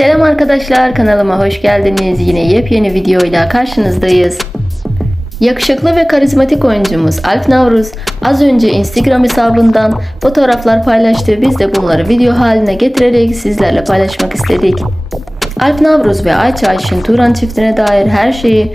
Selam arkadaşlar kanalıma hoş geldiniz. Yine yepyeni videoyla karşınızdayız. Yakışıklı ve karizmatik oyuncumuz Alp Navruz az önce Instagram hesabından fotoğraflar paylaştı. Biz de bunları video haline getirerek sizlerle paylaşmak istedik. Alp Navruz ve Ayça Ayşin Turan çiftine dair her şeyi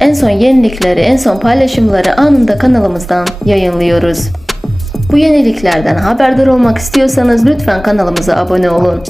en son yenilikleri, en son paylaşımları anında kanalımızdan yayınlıyoruz. Bu yeniliklerden haberdar olmak istiyorsanız lütfen kanalımıza abone olun.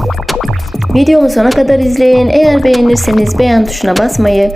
Videomu sona kadar izleyin. Eğer beğenirseniz beğen tuşuna basmayı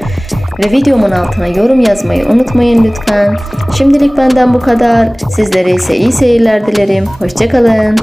ve videomun altına yorum yazmayı unutmayın lütfen. Şimdilik benden bu kadar. Sizlere ise iyi seyirler dilerim. Hoşçakalın.